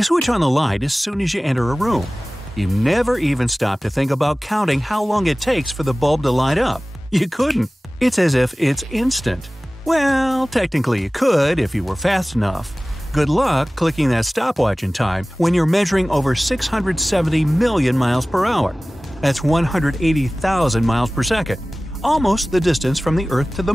You switch on the light as soon as you enter a room. You never even stop to think about counting how long it takes for the bulb to light up. You couldn't. It's as if it's instant. Well, technically you could if you were fast enough. Good luck clicking that stopwatch in time when you're measuring over 670 million miles per hour. That's 180,000 miles per second. Almost the distance from the Earth to the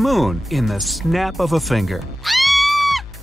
Moon in the snap of a finger.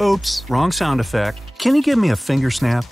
Oops, wrong sound effect. Can you give me a finger snap?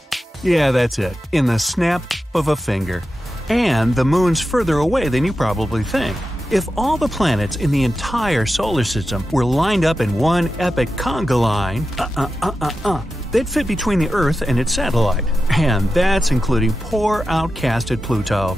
Yeah, that's it. In the snap of a finger. And the moon's further away than you probably think. If all the planets in the entire solar system were lined up in one epic conga line, uh uh uh uh uh, they'd fit between the Earth and its satellite. And that's including poor outcasted Pluto.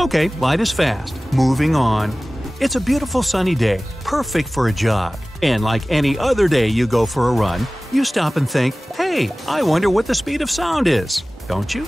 Okay, light is fast. Moving on. It's a beautiful sunny day, perfect for a jog. And like any other day you go for a run, you stop and think, hey, I wonder what the speed of sound is. Don't you?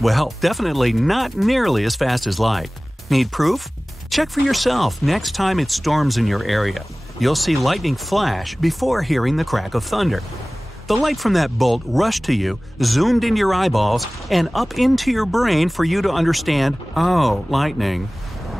Well, definitely not nearly as fast as light. Need proof? Check for yourself next time it storms in your area. You'll see lightning flash before hearing the crack of thunder. The light from that bolt rushed to you, zoomed into your eyeballs, and up into your brain for you to understand, oh, lightning.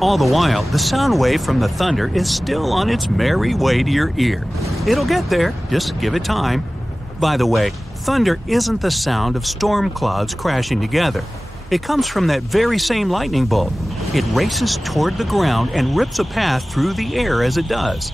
All the while, the sound wave from the thunder is still on its merry way to your ear. It'll get there, just give it time. By the way, thunder isn't the sound of storm clouds crashing together. It comes from that very same lightning bolt. It races toward the ground and rips a path through the air as it does.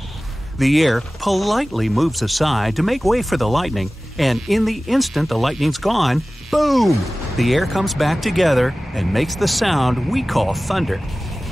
The air politely moves aside to make way for the lightning, and in the instant the lightning's gone, boom! The air comes back together and makes the sound we call thunder.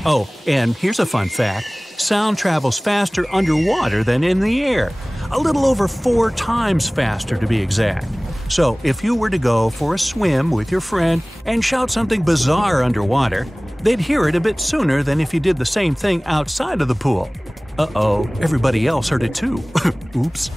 Oh, and here's a fun fact sound travels faster underwater than in the air, a little over four times faster to be exact. So, if you were to go for a swim with your friend and shout something bizarre underwater, they'd hear it a bit sooner than if you did the same thing outside of the pool. Uh oh, everybody else heard it too. Oops.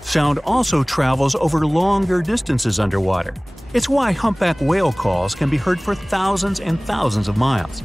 Sound also travels over longer distances underwater. It's why humpback whale calls can be heard for thousands and thousands of miles.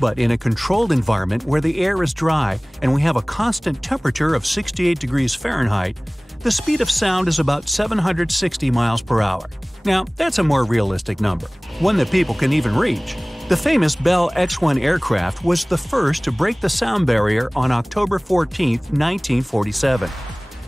But in a controlled environment where the air is dry and we have a constant temperature of 68 degrees Fahrenheit, the speed of sound is about 760 miles per hour. Now, that's a more realistic number, one that people can even reach. The famous Bell X-1 aircraft was the first to break the sound barrier on October 14, 1947.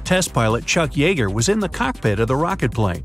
Test pilot Chuck Yeager was in the cockpit of the rocket plane.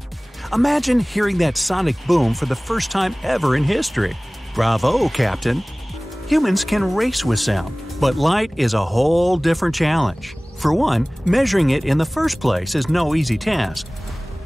Imagine hearing that sonic boom for the first time ever in history. Bravo, Captain! Humans can race with sound, but light is a whole different challenge. For one, measuring it in the first place is no easy task.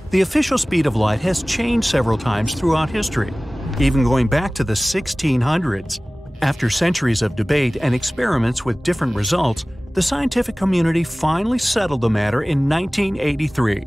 The official speed of light has changed several times throughout history, even going back to the 1600s. After centuries of debate and experiments with different results, the scientific community finally settled the matter in 1983.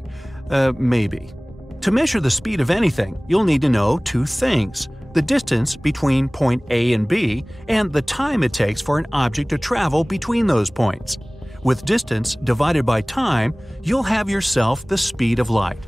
Uh, maybe. To measure the speed of anything, you'll need to know two things the distance between point A and B, and the time it takes for an object to travel between those points. With distance divided by time, you'll have yourself the speed of light.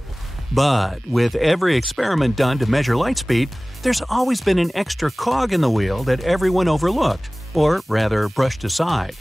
But with every experiment done to measure light speed, there's always been an extra cog in the wheel that everyone overlooked, or rather brushed aside.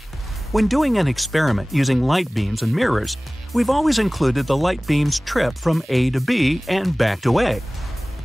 When doing an experiment using light beams and mirrors, we've always included the light beam's trip from A to B and back to A.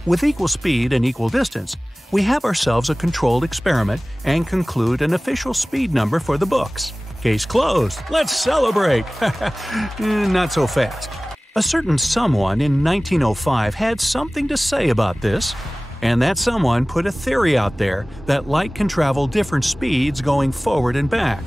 With equal speed and equal distance, we have ourselves a controlled experiment and conclude an official speed number for the books. Case closed. Let's celebrate! Eh, not so fast. A certain someone in 1905 had something to say about this, and that someone put a theory out there that light can travel different speeds going forward and back.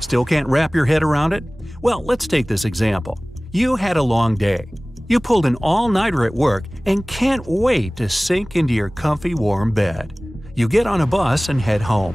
Still can't wrap your head around it? Well, let's take this example. You had a long day. You pulled an all nighter at work and can't wait to sink into your comfy warm bed. You get on a bus and head home.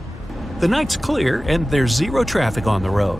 The night's clear and there's zero traffic on the road.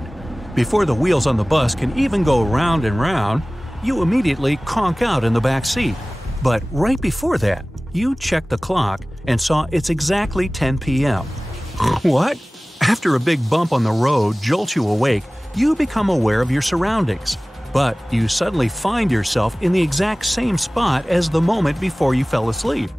Before the wheels on the bus can even go round and round, you immediately conk out in the back seat. But right before that, you checked the clock and saw it's exactly 10 p.m. what? After a big bump on the road jolts you awake, you become aware of your surroundings. But you suddenly find yourself in the exact same spot as the moment before you fell asleep.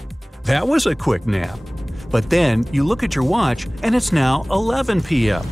That was a quick nap. But then you look at your watch and it's now 11 p.m.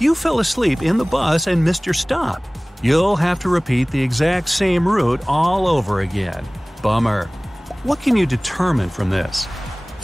You fell asleep in the bus and missed your stop. You'll have to repeat the exact same route all over again. Bummer. What can you determine from this?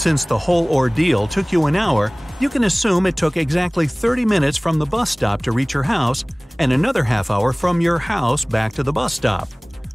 Since the whole ordeal took you an hour, you can assume it took exactly 30 minutes from the bus stop to reach your house and another half hour from your house back to the bus stop.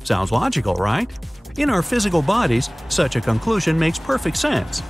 Sounds logical, right? In our physical bodies, such a conclusion makes perfect sense.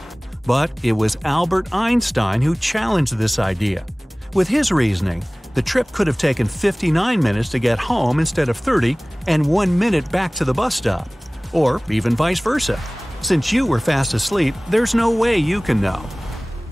But it was Albert Einstein who challenged this idea. With his reasoning, the trip could have taken 59 minutes to get home instead of 30 and 1 minute back to the bus stop. Or even vice versa. Since you were fast asleep, there's no way you can know.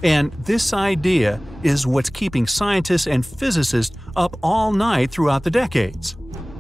And this idea is what's keeping scientists and physicists up all night throughout the decades.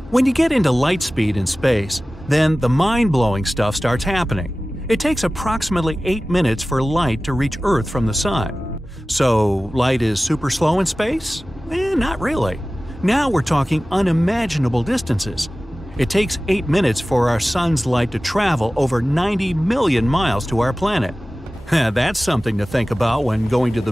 When you get into light speed in space, then the mind blowing stuff starts happening. It takes approximately 8 minutes for light to reach Earth from the Sun. So, light is super slow in space? Eh, not really. Now we're talking unimaginable distances. It takes 8 minutes for our sun's light to travel over 90 million miles to our planet. That's something to think about when going to the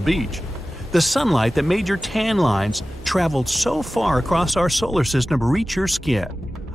beach. The sunlight that made your tan lines traveled so far across our solar system to reach your skin.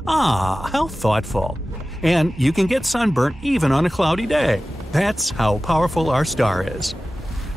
Ah, how thoughtful. And you can get sunburnt even on a cloudy day. That's how powerful our star is.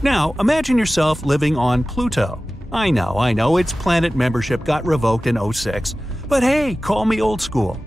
Now, imagine yourself living on Pluto. I know, I know its planet membership got revoked in 06, but hey, call me old school.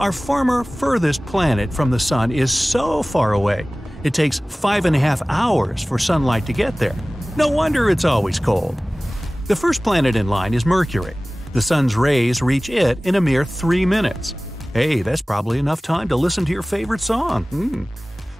Our former furthest planet from the Sun is so far away, it takes five and a half hours for sunlight to get there. No wonder it's always cold. The first planet in line is Mercury. The Sun's rays reach it in a mere three minutes. Hey, that's probably enough time to listen to your favorite song. Mm.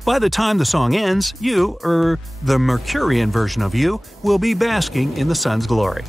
By the time the song ends, you, er, the Mercurian version of you, will be basking in the sun's glory.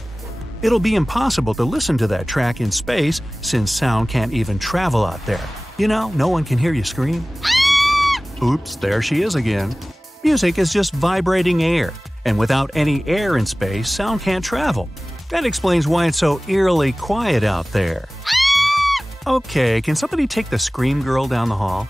It'll be impossible to listen to that track in space since sound can't even travel out there. You know, no one can hear you scream. Ah! Oops, there she is again. Music is just vibrating air, and without any air in space, sound can't travel. That explains why it's so eerily quiet out there. Ah! Okay, can somebody take the Scream Girl down the hall?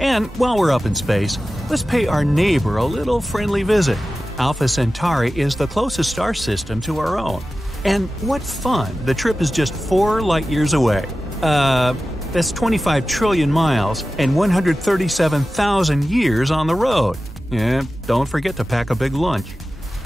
And while we're up in space, let's pay our neighbor a little friendly visit. Alpha Centauri is the closest star system to our own. And what fun! The trip is just four light years away. Uh, that's 25 trillion miles and 137,000 years on the road. Yeah, don't forget to pack a big lunch.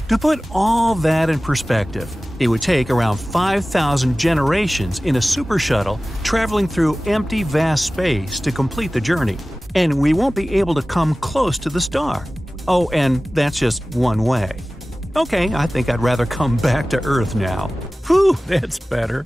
To put all that in perspective, it would take around 5,000 generations in a super shuttle traveling through empty vast space to complete the journey, and we won't be able to come close to the star. Oh, and that's just one way. Okay, I think I'd rather come back to Earth now. Whew, that's better.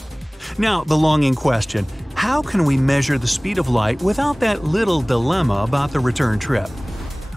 Now, the longing question how can we measure the speed of light without that little dilemma about the return trip?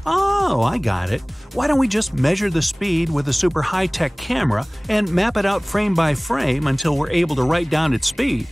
Oh, I got it. Why don't we just measure the speed with a super high tech camera and map it out frame by frame until we're able to write down its speed?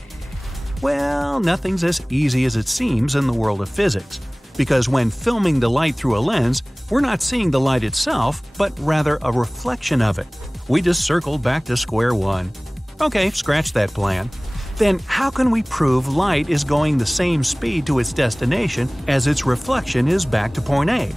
Well, nothing's as easy as it seems in the world of physics. Because when filming the light through a lens, we're not seeing the light itself, but rather a reflection of it. We just circled back to square one. Okay, scratch that plan. Then how can we prove light is going the same speed to its destination as its reflection is back to point A?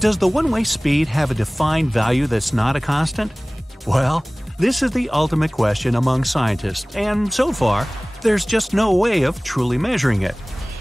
Does the one-way speed have a defined value that's not a constant? Well, this is the ultimate question among scientists, and so far, there's just no way of truly measuring it.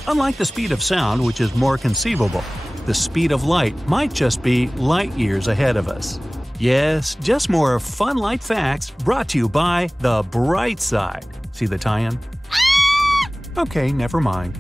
Unlike the speed of sound, which is more conceivable, the speed of light might just be light years ahead of us. Yes, just more fun light facts brought to you by The Bright Side. See the tie in? Ah! Okay, never mind.